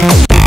Hey.